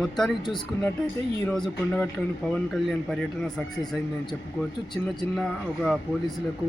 మొత్తానికి చూసుకున్నట్టయితే ఈరోజు కొండగట్టులోని పవన్ కళ్యాణ్ పర్యటన సక్సెస్ అయిందని చెప్పుకోవచ్చు. చిన్న చిన్న ఒక పోలీసులకు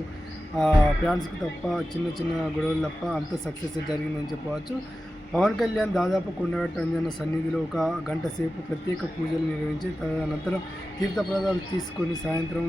ఫ్యాన్స్కి తప్ప చిన్న చిన్న గొడవలు తప్ప అంత సక్సెస్ జరిగిందని చెప్పవచ్చు. పవన్ కళ్యాణ్ దాదాపు కొండగట్ట అంజన సన్నిధిలో ఒక గంట సేపు ప్రత్యేక పూజలు నిర్వహించి తదనంతరం తీర్థప్రదాలు తీసుకొని సాయంత్రం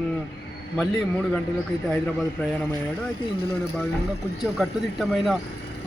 మళ్ళీ మూడు గంటలకు అయితే హైదరాబాద్ ప్రయాణం అయ్యాడు అయితే ఇందులోనే భాగంగా కొంచెం కట్టుదిట్టమైన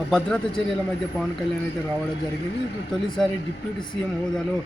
భద్రత చర్యల మధ్య పవన్ కళ్యాణ్ అయితే రావడం జరిగింది. తొలిసారి డిప్యూటీ సీఎం హోదాలో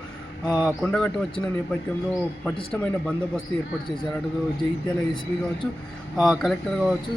కొండగట్ట కొండగట్టు వచ్చిన నేపథ్యంలో పటిష్టమైన బందోబస్తు ఏర్పాటు చేశారు. అటు జగిత్యాల ఎస్పీ కావచ్చు కలెక్టర్ కావచ్చు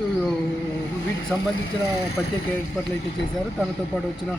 వీటికి సంబంధించిన ప్రత్యేక ఏర్పాట్లు అయితే చేశారు. తనతో పాటు వచ్చిన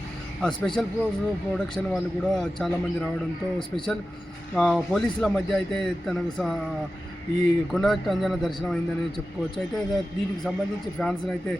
స్పెషల్ ఫోర్స్ ప్రొడక్షన్ వాళ్ళు కూడా చాలామంది రావడంతో స్పెషల్ పోలీసుల మధ్య అయితే తనకు సా- ఈ కొండగట్టు అంజన దర్శనం అయిందని చెప్పుకోవచ్చు. అయితే దీనికి సంబంధించి ఫ్యాన్స్ని అయితే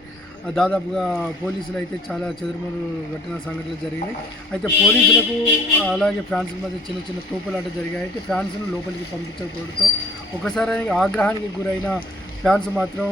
దాదాపుగా పోలీసులు అయితే చాలా చెదురుమరు ఘటన సంఘటనలు జరిగినాయి. అయితే పోలీసులకు అలాగే ఫ్యాన్స్ మధ్య చిన్న చిన్న తోపులాట జరిగాయి. అయితే ఫ్యాన్స్ను లోపలికి పంపించకపోవడంతో ఒకసారి ఆగ్రహానికి గురైన ఫ్యాన్స్ మాత్రం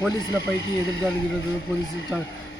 పోలీసులపైకి ఎదురుదాడి జరుగుతుంది పోలీసులు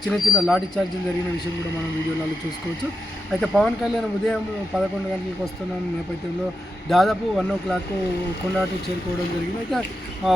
చిన్న చిన్న లాఠీ చార్జీలు జరిగిన విషయం కూడా మనం వీడియోలలో చూసుకోవచ్చు. అయితే పవన్ కళ్యాణ్ ఉదయం పదకొండు గంటలకు వస్తున్న నేపథ్యంలో దాదాపు వన్ ఓ క్లాక్ కొండాటు చేరుకోవడం జరిగింది. అయితే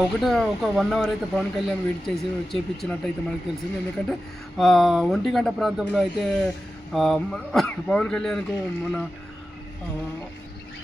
ఒకటే ఒక వన్ అవర్ అయితే పవన్ కళ్యాణ్ వెయిట్ చేసి చేపించినట్టయితే మనకు తెలిసింది. ఎందుకంటే ఒంటి గంట ప్రాంతంలో అయితే పవన్ కళ్యాణ్కు మన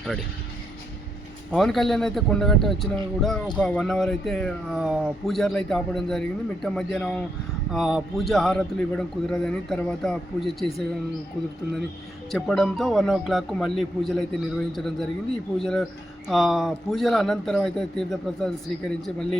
రెడీ. పవన్ కళ్యాణ్ అయితే కొండగట్ట వచ్చినా కూడా ఒక వన్ అవర్ అయితే పూజారులు అయితే ఆపడం జరిగింది. మిట్ట మధ్యాహ్నం పూజ హారతులు ఇవ్వడం కుదరదని తర్వాత పూజ చేసే కుదురుతుందని చెప్పడంతో వన్ ఓ క్లాక్ మళ్ళీ పూజలు అయితే నిర్వహించడం జరిగింది. ఈ పూజల పూజల అనంతరం అయితే తీర్థప్రసాదం స్వీకరించి మళ్ళీ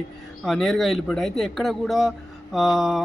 నేరుగా వెళ్ళిపోయాడు. అయితే ఎక్కడ కూడా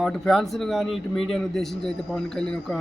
అటు ఫ్యాన్స్ని కానీ ఇటు మీడియాను ఉద్దేశించి అయితే పవన్ కళ్యాణ్ ఒక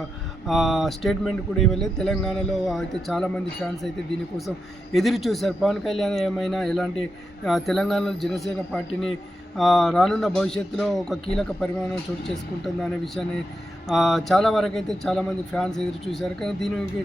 స్టేట్మెంట్ కూడా ఇవ్వలేదు. తెలంగాణలో అయితే చాలామంది ఫ్యాన్స్ అయితే దీనికోసం ఎదురు చూశారు. పవన్ కళ్యాణ్ ఏమైనా ఎలాంటి తెలంగాణలో జనసేన పార్టీని రానున్న భవిష్యత్తులో ఒక కీలక పరిమాణం చోటు చేసుకుంటుందా అనే విషయాన్ని చాలా వరకు అయితే చాలామంది ఫ్యాన్స్ ఎదురు చూశారు. కానీ దీనికి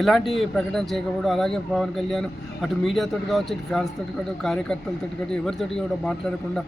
ఎలాంటి ప్రకటన చేయకపోవడం అలాగే పవన్ కళ్యాణ్ అటు మీడియాతో కావచ్చు ఇటు ఫ్యాన్స్ తోటి కావచ్చు కార్యకర్తలతో కావచ్చు ఎవరితోటి కూడా మాట్లాడకుండా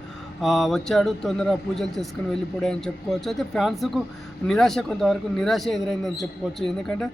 వచ్చాడు. తొందరగా పూజలు చేసుకుని వెళ్ళిపోయాయని చెప్పుకోవచ్చు. అయితే ఫ్యాన్స్కు నిరాశ కొంతవరకు నిరాశ ఎదురైందని చెప్పుకోవచ్చు. ఎందుకంటే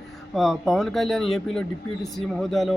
పవన్ కళ్యాణ్ ఏపీలో డిప్యూటీ సీఎం హోదాలో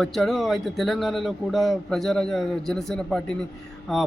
వచ్చాడు. అయితే తెలంగాణలో కూడా ప్రజారాజ జనసేన పార్టీని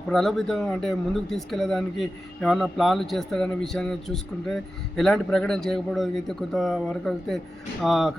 ప్రలోభితం అంటే ముందుకు తీసుకెళ్ళడానికి ఏమన్నా ప్లాన్లు చేస్తాడనే విషయాన్ని చూసుకుంటే ఎలా ఎలాంటి ప్రకటన చేయకపోవడం అయితే కొంతవరకు అయితే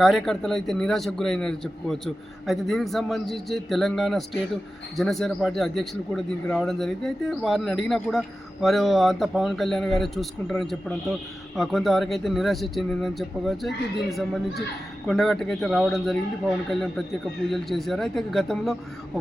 కార్యకర్తలు అయితే నిరాశకు గురైనారని చెప్పుకోవచ్చు. అయితే దీనికి సంబంధించి తెలంగాణ స్టేట్ జనసేన పార్టీ అధ్యక్షులు కూడా దీనికి రావడం జరిగింది. అయితే వారిని అడిగినా కూడా వారు అంతా పవన్ కళ్యాణ్ గారే చూసుకుంటారని చెప్పడంతో కొంతవరకు అయితే నిరాశ చెందిందని చెప్పుకోవచ్చు. అయితే దీనికి సంబంధించి కొండగట్టుకైతే రావడం జరిగింది. పవన్ కళ్యాణ్ ప్రత్యేక పూజలు చేశారు. అయితే గతంలో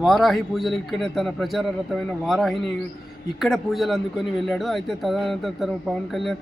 వారాహి పూజలు ఇక్కడే తన ప్రచార రథమైన వారాహిని ఇక్కడ పూజలు అందుకొని వెళ్ళాడు. అయితే తదనంతరం పవన్ కళ్యాణ్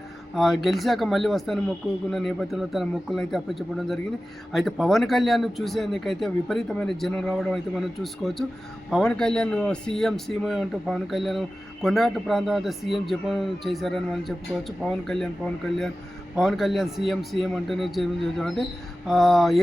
గెలిచాక మళ్ళీ వస్తాను మొక్కుకున్న నేపథ్యంలో తన మొక్కులను అయితే అప్పచెప్పడం జరిగింది. అయితే పవన్ కళ్యాణ్ చూసేందుకైతే విపరీతమైన జనం రావడం అయితే మనం చూసుకోవచ్చు. పవన్ కళ్యాణ్ సీఎం సీఎం అంటూ పవన్ కళ్యాణ్ కొండగట్టు ప్రాంతం అంతా సీఎం జపం చేశారని మనం చెప్పుకోవచ్చు. పవన్ కళ్యాణ్ పవన్ కళ్యాణ్ పవన్ కళ్యాణ్ సీఎం సీఎం అంటేనే చేయడం అంటే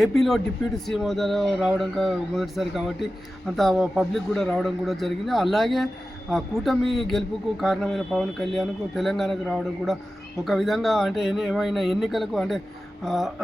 ఏపీలో డిప్యూటీ సీఎం హోదాలో రావడం మొదటిసారి కాబట్టి అంత పబ్లిక్ కూడా రావడం కూడా జరిగింది. అలాగే ఆ కూటమి గెలుపుకు కారణమైన పవన్ కళ్యాణ్కు తెలంగాణకు రావడం కూడా ఒక విధంగా అంటే ఏమైనా ఎన్నికలకు అంటే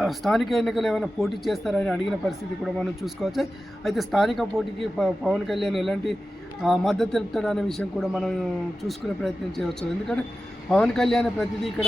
స్థానిక ఎన్నికలు ఏమైనా పోటీ చేస్తారని అడిగిన పరిస్థితి కూడా మనం చూసుకోవచ్చు. అయితే స్థానిక పోటీకి ప- పవన్ కళ్యాణ్ ఎలాంటి మద్దతు తెలుపుతాడనే విషయం కూడా మనం చూసుకునే ప్రయత్నం చేయవచ్చు. ఎందుకంటే పవన్ కళ్యాణ్ ప్రతిదీ ఇక్కడ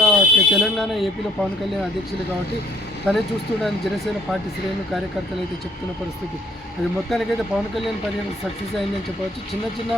తెలంగాణ ఏపీలో పవన్ కళ్యాణ్ అధ్యక్షులు కాబట్టి తనే చూస్తుండని జనసేన పార్టీ శ్రేణులు కార్యకర్తలు అయితే చెప్తున్న పరిస్థితి. అది మొత్తానికైతే పవన్ కళ్యాణ్ పర్యటన సక్సెస్ అయిందని చెప్పవచ్చు. చిన్న చిన్న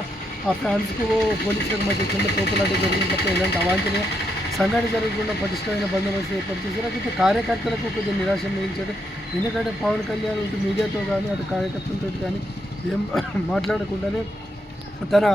ఆ ఫ్యాన్స్కు పోలీసులకు మధ్య చిన్న తోపులాట జరిగిన తప్ప ఇలాంటి అవాంఛనీయ సంఘటన జరగకుండా పటిష్టమైన బందోబస్తు ఏర్పాటు చేశారు. అయితే కార్యకర్తలకు కొద్దిగా నిరాశ మిగిల్చాడు ఎందుకంటే పవన్ కళ్యాణ్ ఇటు మీడియాతో కానీ అటు కార్యకర్తలతో కానీ ఏం మాట్లాడకుండానే తన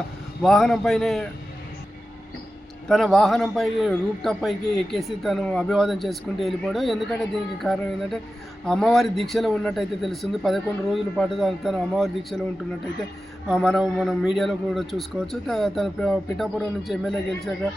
వాహనంపైనే తన వాహనంపై రూప్ టాప్ పైకి ఎక్కేసి తను అభివాదం చేసుకుంటూ వెళ్ళిపోవడం. ఎందుకంటే దీనికి కారణం ఏంటంటే అమ్మవారి దీక్షలో ఉన్నట్టయితే తెలుస్తుంది. పదకొండు రోజుల పాటు తను- అమ్మవారి దీక్షలో ఉంటున్నట్టయితే మనం మనం మీడియాలో కూడా చూసుకోవచ్చు. తను పిఠాపురం నుంచి ఎమ్మెల్యే గెలిచాక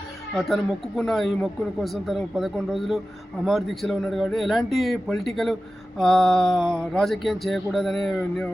తను మొక్కుకున్న ఈ మొక్కుల కోసం తను పదకొండు రోజులు అమ్మవారి దీక్షలో ఉన్నాడు కాబట్టి ఎలాంటి పొలిటికల్ రాజకీయం చేయకూడదనే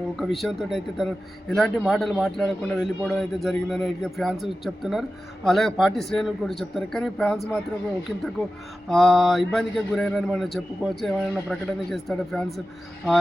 ఒక విషయంతో అయితే తను ఎలాంటి మాటలు మాట్లాడకుండా వెళ్ళిపోవడం అయితే జరిగిందని అయితే ఫ్యాన్స్ చెప్తున్నారు. అలాగే పార్టీ శ్రేణులు కూడా చెప్తారు. కానీ ఫ్యాన్స్ మాత్రం ఒకంతకు ఆ, ఇబ్బందికే గురైనని మనం చెప్పుకోవచ్చు. ఏమైనా ప్రకటన చేస్తాడు ఫ్యాన్స్? ఆ,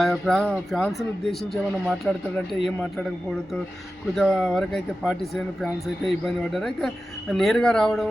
ఫ్యాన్స్ను ఉద్దేశించి ఏమైనా మాట్లాడతాడంటే ఏం మాట్లాడకపోవడంతో కొంత వరకు అయితే పార్టీ శ్రేణులు ఫ్యాన్స్ అయితే ఇబ్బంది పడ్డారు. అయితే నేరుగా రావడం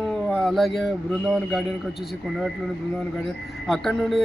అలాగే బృందావన్ గార్డెన్కి వచ్చేసి కొండగట్టులోని బృందావన్ గార్డెన్ అక్కడ నుండి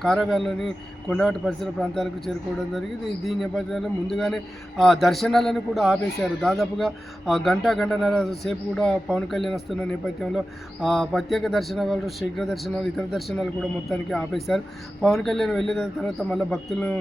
కారవ్యాన్లోని కొండగట్టు పరిసర ప్రాంతాలకు చేరుకోవడం జరిగింది. దీని నేపథ్యంలో ముందుగానే ఆ దర్శనాలను కూడా ఆపేశారు. దాదాపుగా ఆ గంట గంటన్నర సేపు కూడా పవన్ కళ్యాణ్ వస్తున్న నేపథ్యంలో ఆ ప్రత్యేక దర్శనాలు శీఘ్ర దర్శనాలు ఇతర దర్శనాలు కూడా మొత్తానికి ఆపేశారు. పవన్ కళ్యాణ్ వెళ్ళిన తర్వాత మళ్ళీ భక్తులను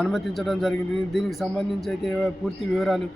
అనుమతించడం జరిగింది. దీనికి సంబంధించి అయితే పూర్తి వివరాలు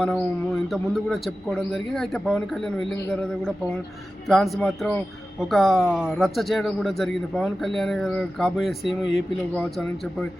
మనం ఇంత ముందు కూడా చెప్పుకోవడం జరిగింది. అయితే పవన్ కళ్యాణ్ వెళ్ళిన తర్వాత కూడా పవన్ ఫ్యాన్స్ మాత్రం ఒక రచ్చ చేయడం కూడా జరిగింది. పవన్ కళ్యాణ్ గారు కాబోయే సీఎం ఏపీలో కావచ్చు అని చెప్పి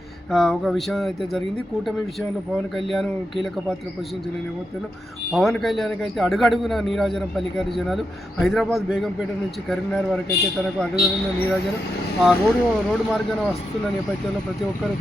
ఒక విషయం అయితే జరిగింది. కూటమి విషయంలో పవన్ కళ్యాణ్ కీలక పాత్ర పోషించిన నేపథ్యంలో పవన్ కళ్యాణ్కి అయితే అడుగడుగున నీరాజనం పలికారు జనాలు. హైదరాబాద్ బేగంపేట నుంచి కరీంనగర్ వరకు అయితే తనకు అడుగడుగున నీరాజనం ఆ రోడ్డు రోడ్డు మార్గాన వస్తున్న నేపథ్యంలో ప్రతి ఒక్కరు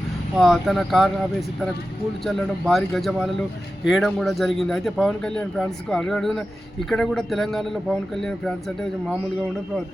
తన కారు ఆపేసి తనకు పూలు చల్లడం భారీ గజమాలలు వేయడం కూడా జరిగింది. అయితే పవన్ కళ్యాణ్ ఫ్యాన్స్కు అడుగడుగున ఇక్కడ కూడా తెలంగాణలో పవన్ కళ్యాణ్ ఫ్యాన్స్ అంటే మామూలుగా ఉండదు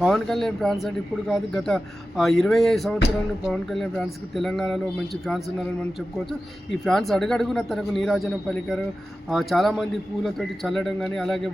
పవన్ కళ్యాణ్ ఫ్యాన్స్ అంటే ఇప్పుడు కాదు గత ఇరవై ఐదు సంవత్సరాలు పవన్ కళ్యాణ్ ఫ్యాన్స్కి తెలంగాణలో మంచి ఫ్యాన్స్ ఉన్నారని మనం చెప్పుకోవచ్చు. ఈ ఫ్యాన్స్ అడుగడుగున తనకు నీరాజనం పలికారు. చాలామంది పూలతోటి చల్లడం కానీ అలాగే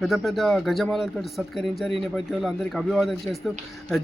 పెద్ద పెద్ద గజమాలతో సత్కరించారు. ఈ నేపథ్యంలో అందరికీ అభివాదం చేస్తూ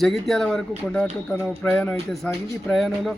జగిత్యాల వరకు కొండాటు తన ప్రయాణం అయితే సాగింది. ఈ ప్రయాణంలో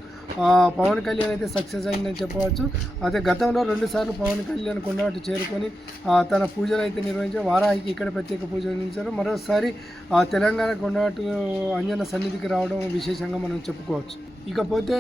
పవన్ కళ్యాణ్ అయితే సక్సెస్ అయిందని చెప్పవచ్చు. అయితే గతంలో రెండుసార్లు పవన్ కళ్యాణ్ కొండగట్టు చేరుకొని తన పూజలు అయితే నిర్వహించారు. వారాహికి ఇక్కడ ప్రత్యేక పూజలు నిర్వహించారు. మరోసారి ఆ, తెలంగాణ కొండగట్టు అంజన సన్నిధికి రావడం విశేషంగా మనం చెప్పుకోవచ్చు. ఇకపోతే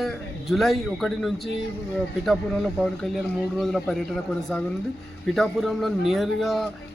జూలై ఒకటి నుంచి పిఠాపురంలో పవన్ కళ్యాణ్ మూడు రోజుల పర్యటన కొనసాగనుంది. పిఠాపురంలో నేరుగా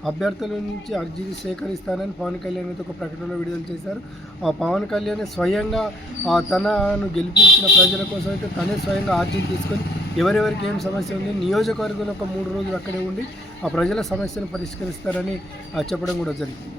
అభ్యర్థుల నుంచి అర్జీ సేకరిస్తానని పవన్ కళ్యాణ్ అయితే ఒక ప్రకటనలో విడుదల చేశారు. ఆ పవన్ కళ్యాణ్ స్వయంగా ఆ, తనను గెలిపించిన ప్రజల కోసం అయితే తనే స్వయంగా అర్జీ తీసుకొని ఎవరెవరికి ఏం సమస్య ఉంది నియోజకవర్గంలో ఒక మూడు రోజులు అక్కడే ఉండి ఆ ప్రజల సమస్యను పరిష్కరిస్తారని ఆ, చెప్పడం కూడా జరిగింది.